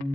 Whoa,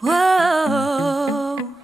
whoa.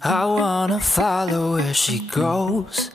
I wanna follow where she goes.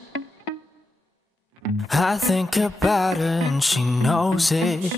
I think about her and she knows it.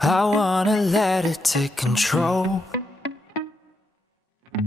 I wanna let it take control.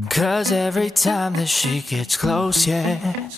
Cause every time that she gets close, yeah.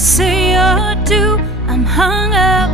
Say or do, I'm hung up.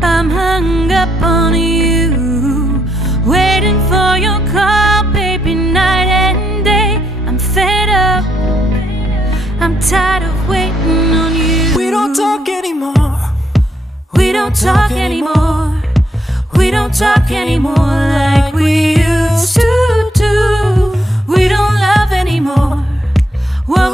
I'm hung up on you. Waiting for your call, baby, night and day. I'm fed up. I'm tired of waiting on you. We don't talk anymore. We don't talk anymore. We don't talk anymore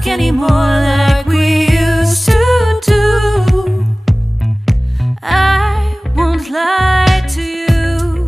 talk anymore like we used to do. I won't lie to you.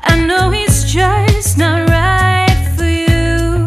I know he's just not right for you.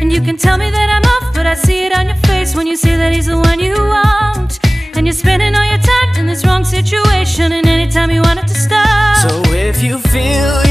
And you can tell me that I'm off, but I see it on your face when you say that he's the one you want. And you're spending all your time in this wrong situation, and anytime you want it to stop. So if you feel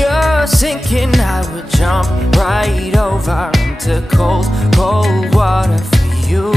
into cold, cold water for you.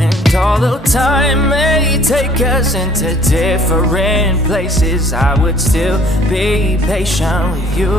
And although time may take us into different places, I would still be patient with you.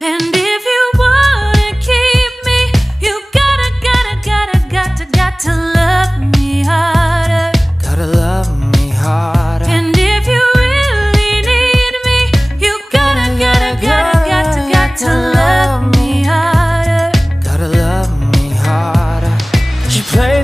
And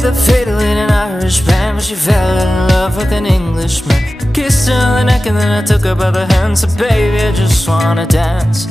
played the fiddle in an Irish band, but she fell in love with an Englishman. Kissed her on the neck and then I took her by the hand. Said, baby, I just wanna dance.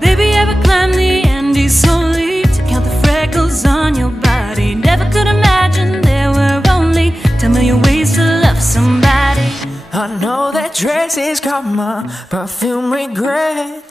Baby, ever climbed the Andes solely to count the freckles on your body? Never could imagine there were only 10 million ways to love somebody. I know that dress is karma, perfume regret.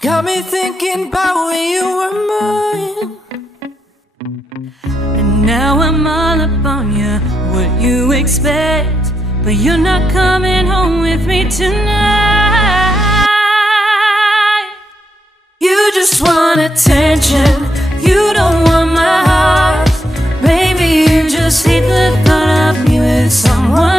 Got me thinking about when you were mine. You expect. But you're not coming home with me tonight. You just want attention, you don't